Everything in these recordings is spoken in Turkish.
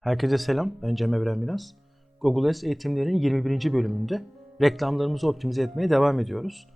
Herkese selam. Ben Cem Evren Minas. Google Ads eğitimlerin 21. bölümünde reklamlarımızı optimize etmeye devam ediyoruz.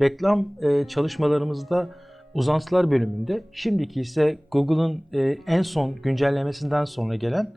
Reklam e, çalışmalarımızda uzantılar bölümünde, şimdiki ise Google'ın e, en son güncellemesinden sonra gelen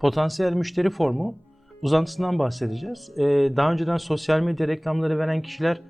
potansiyel müşteri formu uzantısından bahsedeceğiz. E, daha önceden sosyal medya reklamları veren kişiler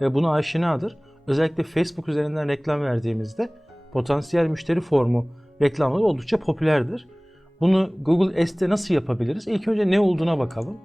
buna aşinadır. Özellikle Facebook üzerinden reklam verdiğimizde potansiyel müşteri formu reklamları oldukça popülerdir. Bunu Google Ads'te nasıl yapabiliriz? İlk önce ne olduğuna bakalım.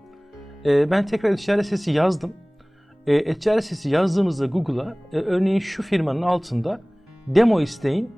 Ee, ben tekrar işaret sesi yazdım. İşaret sesi yazdığımızda Google'a e, örneğin şu firmanın altında demo isteyin,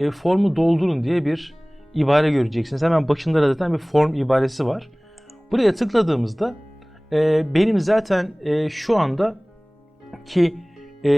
e, formu doldurun diye bir ibare göreceksiniz. Hemen başında da zaten bir form ibaresi var. Buraya tıkladığımızda e, benim zaten e, şu anda ki e,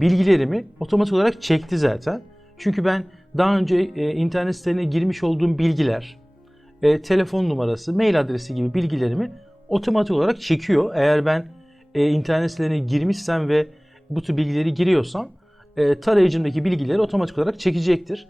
bilgilerimi otomatik olarak çekti zaten. Çünkü ben daha önce e, internet sitelerine girmiş olduğum bilgiler, e, telefon numarası, mail adresi gibi bilgilerimi otomatik olarak çekiyor. Eğer ben e, internet sitelerine girmişsem ve bu tür bilgileri giriyorsam e, tarayıcımdaki bilgileri otomatik olarak çekecektir.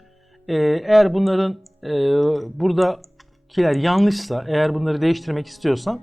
E, eğer bunların e, buradakiler yanlışsa, eğer bunları değiştirmek istiyorsam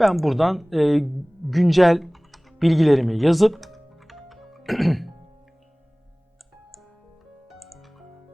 ben buradan e, güncel bilgilerimi yazıp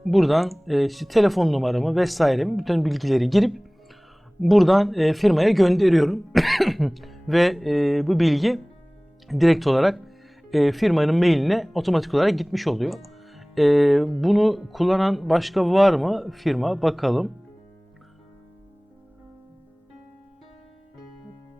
buradan e, işte telefon numaramı vesairemi bütün bilgileri girip buradan e, firmaya gönderiyorum ve e, bu bilgi direkt olarak e, firmanın mailine otomatik olarak gitmiş oluyor. E, bunu kullanan başka var mı firma bakalım.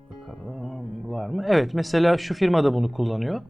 Bakalım var mı? Evet mesela şu firma da bunu kullanıyor.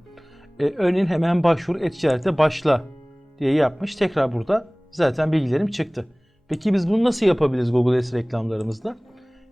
E, örneğin hemen başvur e-ticarete başla diye yapmış. Tekrar burada zaten bilgilerim çıktı. Peki biz bunu nasıl yapabiliriz Google Ads reklamlarımızda?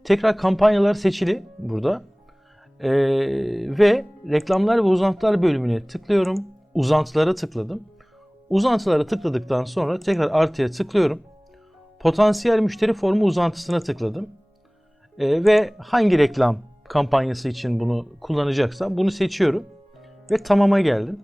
Tekrar kampanyalar seçili burada. Ee, ve reklamlar ve uzantılar bölümüne tıklıyorum. Uzantılara tıkladım. Uzantılara tıkladıktan sonra tekrar artıya tıklıyorum. Potansiyel müşteri formu uzantısına tıkladım. Ee, ve hangi reklam kampanyası için bunu kullanacaksam bunu seçiyorum. Ve tamama geldim.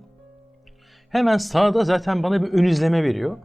Hemen sağda zaten bana bir ön izleme veriyor.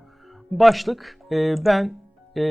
Başlık e, ben e,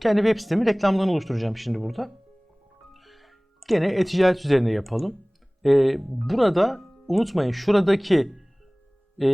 kendi web sitemi reklamdan oluşturacağım şimdi burada. Gene e-ticaret üzerine yapalım. E, burada unutmayın şuradaki e,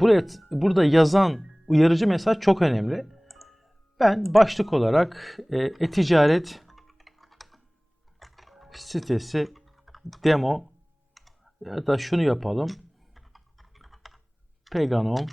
buraya burada yazan uyarıcı mesaj çok önemli. Ben başlık olarak e, e-ticaret sitesi demo ya da şunu yapalım. Peganom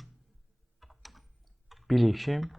bilişim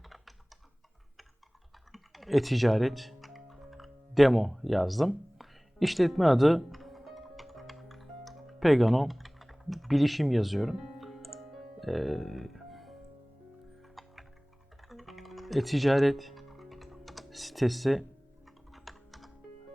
e-ticaret demo yazdım. İşletme adı Peganom bilişim yazıyorum. Ee, e-ticaret sitesi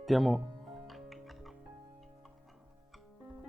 demo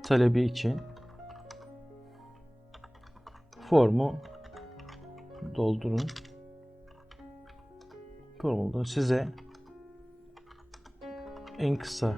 talebi için formu doldurun. Formu size en kısa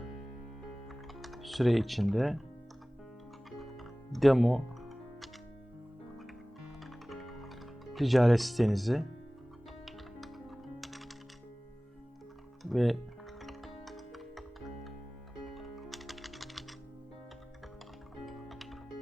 süre içinde demo ticaret sitenizi ve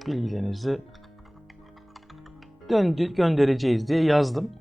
bilgilerinizi göndereceğiz diye yazdım.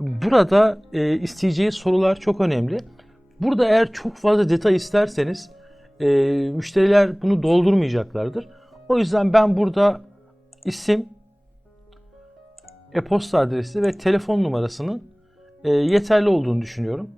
Burada e, isteyeceği sorular çok önemli. Burada eğer çok fazla detay isterseniz e, müşteriler bunu doldurmayacaklardır. O yüzden ben burada isim, e-posta adresi ve telefon numarasının e, yeterli olduğunu düşünüyorum.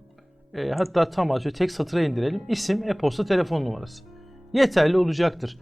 E, hatta tam açı tek satıra indirelim. İsim, e-posta, telefon numarası. Yeterli olacaktır.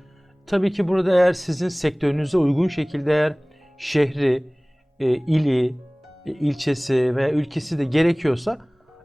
Tabii ki burada eğer sizin sektörünüze uygun şekilde eğer şehri, e, ili, e, ilçesi veya ülkesi de gerekiyorsa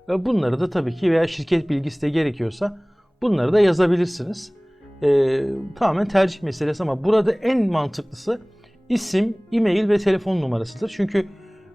e, bunları da tabii ki veya şirket bilgisi de gerekiyorsa bunları da yazabilirsiniz. E, tamamen tercih meselesi ama burada en mantıklısı isim, e-mail ve telefon numarasıdır. Çünkü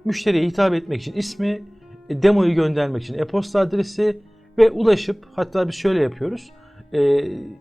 müşteriye hitap etmek için ismi, e, demoyu göndermek için e-posta adresi ve ulaşıp hatta biz şöyle yapıyoruz. E,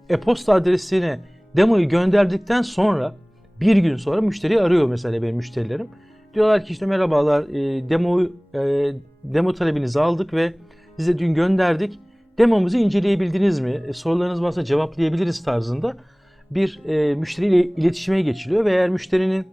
e-posta adresine demoyu gönderdikten sonra bir gün sonra müşteriyi arıyor mesela benim müşterilerim. Diyorlar ki işte merhabalar e, demo e, demo talebinizi aldık ve size dün gönderdik. Demomuzu inceleyebildiniz mi? E, sorularınız varsa cevaplayabiliriz tarzında bir e, müşteriyle iletişime geçiliyor ve eğer müşterinin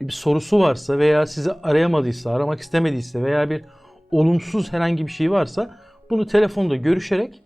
bir sorusu varsa veya sizi arayamadıysa, aramak istemediyse veya bir olumsuz herhangi bir şey varsa bunu telefonda görüşerek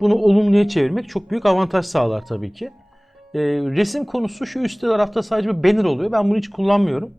bunu olumluya çevirmek çok büyük avantaj sağlar tabii ki. E, resim konusu şu üstte tarafta sadece bir banner oluyor. Ben bunu hiç kullanmıyorum.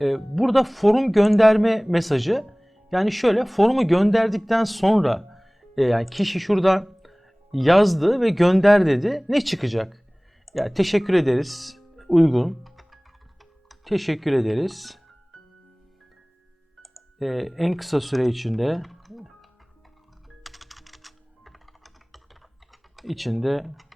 E, burada forum gönderme mesajı yani şöyle forumu gönderdikten sonra e, yani kişi şurada yazdı ve gönder dedi. Ne çıkacak? Ya teşekkür ederiz. Uygun. Teşekkür ederiz. Ee, en kısa süre içinde içinde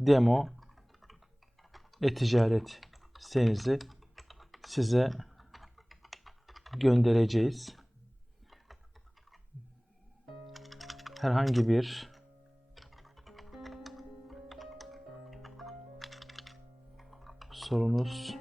demo e-ticaret sitenizi size göndereceğiz. Herhangi bir sorunuz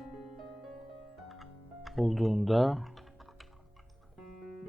olduğunda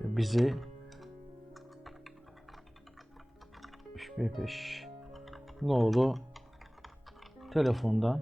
bizi 5 nolu telefondan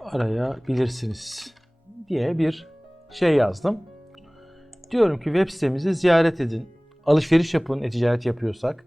arayabilirsiniz diye bir şey yazdım. Diyorum ki web sitemizi ziyaret edin. Alışveriş yapın, e-ticaret yapıyorsak.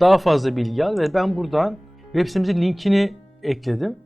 Daha fazla bilgi al ve ben buradan web sitemizin linkini ekledim.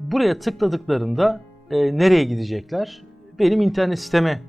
Buraya tıkladıklarında e, nereye gidecekler? Benim internet siteme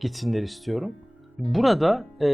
gitsinler istiyorum. Burada e,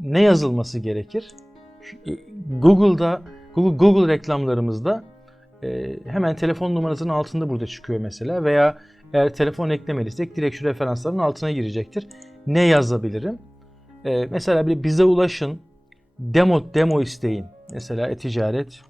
ne yazılması gerekir? E, Google'da, Google, Google reklamlarımızda e, hemen telefon numarasının altında burada çıkıyor mesela veya eğer telefon eklemediysek direkt şu referansların altına girecektir. Ne yazabilirim? E, mesela bir bize ulaşın, demo demo isteyin. Mesela e-ticaret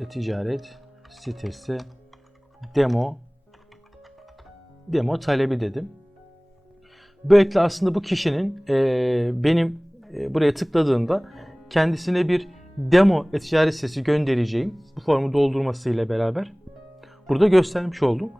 e-ticaret sitesi demo demo talebi dedim. Böylelikle aslında bu kişinin e, benim e, buraya tıkladığında kendisine bir demo e-ticaret sitesi göndereceğim. Bu formu doldurmasıyla beraber burada göstermiş oldum.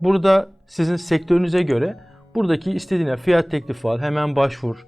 Burada sizin sektörünüze göre buradaki istediğine fiyat teklifi al, hemen başvur,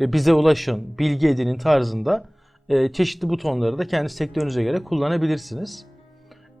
e, bize ulaşın, bilgi edinin tarzında e, çeşitli butonları da kendi sektörünüze göre kullanabilirsiniz.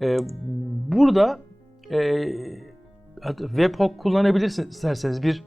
E, burada webhook kullanabilirsiniz isterseniz bir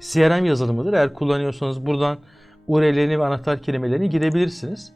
CRM yazılımıdır. Eğer kullanıyorsanız buradan URL'lerini ve anahtar kelimelerini girebilirsiniz.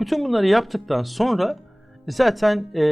Bütün bunları yaptıktan sonra zaten e,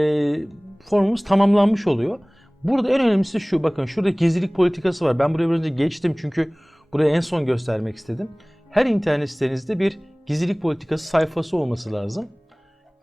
formumuz tamamlanmış oluyor. Burada en önemlisi şu bakın şurada gizlilik politikası var. Ben buraya önce geçtim çünkü buraya en son göstermek istedim. Her internet sitenizde bir gizlilik politikası sayfası olması lazım.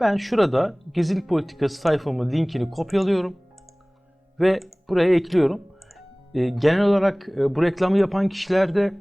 Ben şurada gizlilik politikası sayfamın linkini kopyalıyorum ve buraya ekliyorum. E, genel olarak e, bu reklamı yapan kişilerde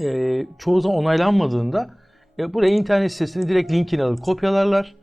e, çoğu zaman onaylanmadığında e, buraya internet sitesini direkt linkini alıp kopyalarlar.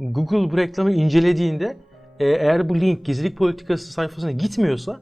Google bu reklamı incelediğinde e, eğer bu link gizlilik politikası sayfasına gitmiyorsa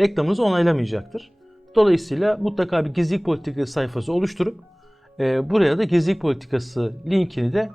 reklamınızı onaylamayacaktır. Dolayısıyla mutlaka bir gizlilik politikası sayfası oluşturup e, buraya da gizlilik politikası linkini de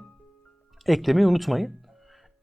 eklemeyi unutmayın.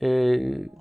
E,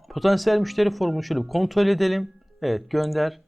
potansiyel müşteri formunu şöyle bir kontrol edelim. Evet gönder.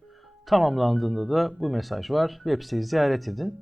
Tamamlandığında da bu mesaj var. Web siteyi ziyaret edin.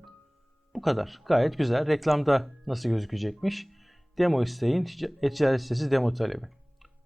Bu kadar. Gayet güzel. Reklamda nasıl gözükecekmiş? Demo isteyin. E-ticaret sitesi demo talebi.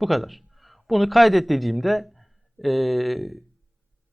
Bu kadar. Bunu kaydet dediğimde e,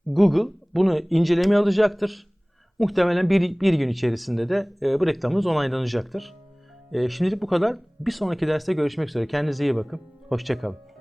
Google bunu incelemeye alacaktır. Muhtemelen bir, bir gün içerisinde de e, bu reklamınız onaylanacaktır. E, şimdilik bu kadar. Bir sonraki derste görüşmek üzere. Kendinize iyi bakın. Hoşçakalın.